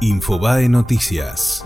Infobae Noticias.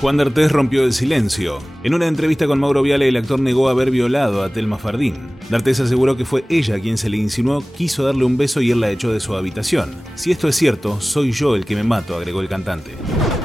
Juan D'Artés rompió el silencio. En una entrevista con Mauro Viale, el actor negó haber violado a Telma Fardín. D'Artés aseguró que fue ella quien se le insinuó, quiso darle un beso y él la echó de su habitación. Si esto es cierto, soy yo el que me mato, agregó el cantante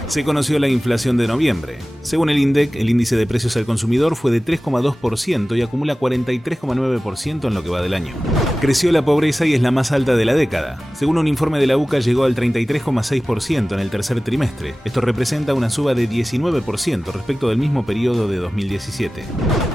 se conoció la inflación de noviembre. Según el INDEC, el índice de precios al consumidor fue de 3,2% y acumula 43,9% en lo que va del año. Creció la pobreza y es la más alta de la década. Según un informe de la UCA, llegó al 33,6% en el tercer trimestre. Esto representa una suba de 19% respecto del mismo periodo de 2017.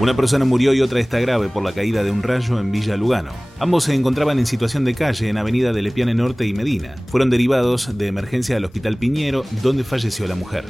Una persona murió y otra está grave por la caída de un rayo en Villa Lugano. Ambos se encontraban en situación de calle en Avenida de Lepiane Norte y Medina. Fueron derivados de emergencia al Hospital Piñero, donde falleció la mujer.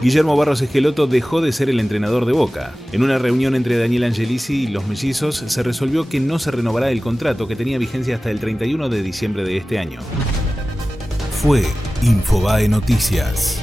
Guillermo Barros Esqueloto dejó de ser el entrenador de Boca. En una reunión entre Daniel Angelici y los mellizos se resolvió que no se renovará el contrato que tenía vigencia hasta el 31 de diciembre de este año. Fue Infobae Noticias.